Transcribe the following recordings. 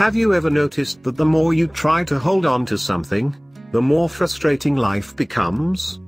Have you ever noticed that the more you try to hold on to something, the more frustrating life becomes?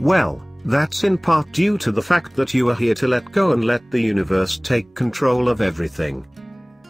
Well, that's in part due to the fact that you are here to let go and let the universe take control of everything.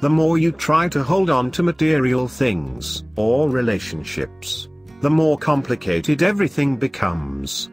The more you try to hold on to material things, or relationships, the more complicated everything becomes.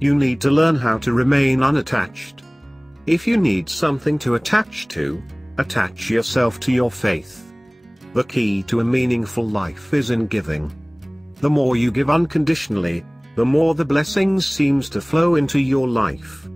You need to learn how to remain unattached. If you need something to attach to, attach yourself to your faith. The key to a meaningful life is in giving. The more you give unconditionally, the more the blessings seems to flow into your life.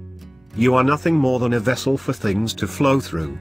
You are nothing more than a vessel for things to flow through.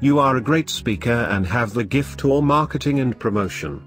You are a great speaker and have the gift for marketing and promotion.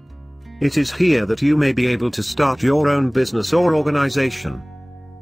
It is here that you may be able to start your own business or organization.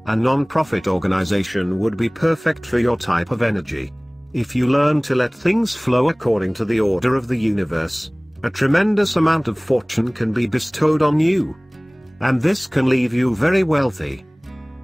A non-profit organization would be perfect for your type of energy. If you learn to let things flow according to the order of the universe, a tremendous amount of fortune can be bestowed on you. And this can leave you very wealthy.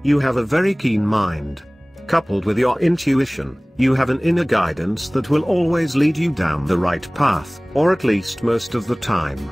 You have a very keen mind. Coupled with your intuition, you have an inner guidance that will always lead you down the right path, or at least most of the time.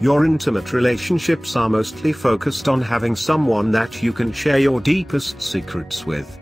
Your intimate relationships are mostly focused on having someone that you can share your deepest secrets with.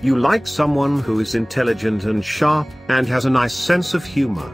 You like someone who is intelligent and sharp, and has a nice sense of humor.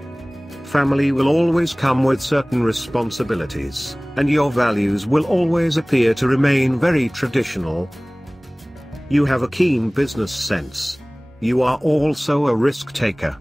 Family will always come with certain responsibilities, and your values will always appear to remain very traditional. You have a keen business sense, you are also a risk taker.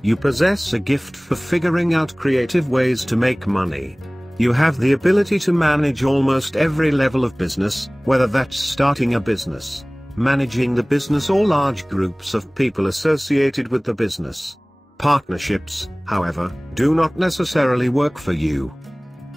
You possess a gift for figuring out creative ways to make money. You have the ability to manage almost every level of business, whether that's starting a business, managing the business or large groups of people associated with the business. Partnerships, however, do not necessarily work for you.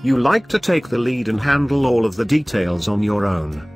You like to take the lead and handle all of the details on your own.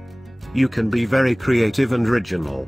You can be very creative and original.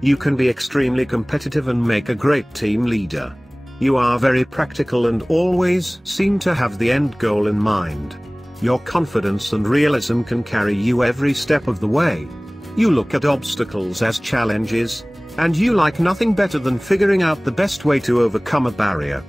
You can be extremely competitive and make a great team leader. You are very practical and always seem to have the end goal in mind. Your confidence and realism can carry you every step of the way. You look at obstacles as challenges, and you like nothing better than figuring out the best way to overcome a barrier.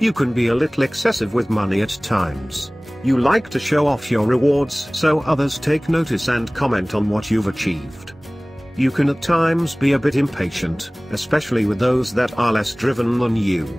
You can be a little excessive with money at times. You like to show off your rewards so others take notice and comment on what you've achieved. You can at times be a bit impatient, especially with those that are less driven than you.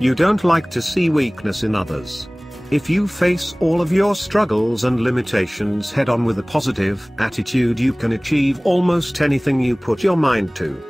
You don't like to see weakness in others. If you face all of your struggles and limitations head on with a positive attitude you can achieve almost anything you put your mind to.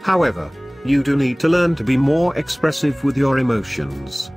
However, you do need to learn to be more expressive with your emotions.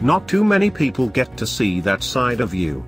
Not too many people get to see that side of you.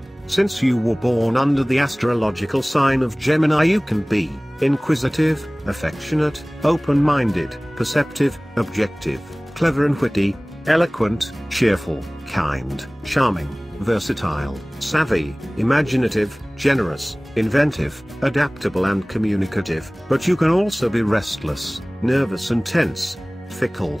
Since you were born under the astrological sign of Gemini you can be inquisitive, affectionate, open-minded, perceptive, objective, clever and witty, eloquent, cheerful, kind, charming, versatile, savvy, imaginative, generous, inventive, adaptable and communicative, but you can also be restless, nervous and tense, fickle,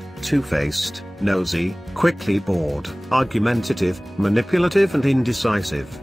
two-faced, nosy, quickly bored, argumentative, manipulative and indecisive.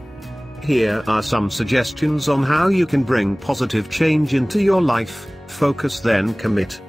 Here are some suggestions on how you can bring positive change into your life, focus then commit.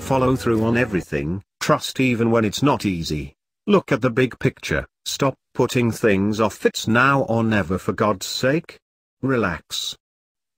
Follow through on everything, trust even when it's not easy. Look at the big picture, stop putting things off it's now or never for God's sake. Relax.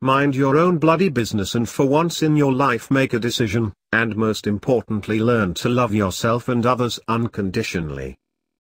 Mind your own bloody business and for once in your life make a decision, and most importantly learn to love yourself and others unconditionally.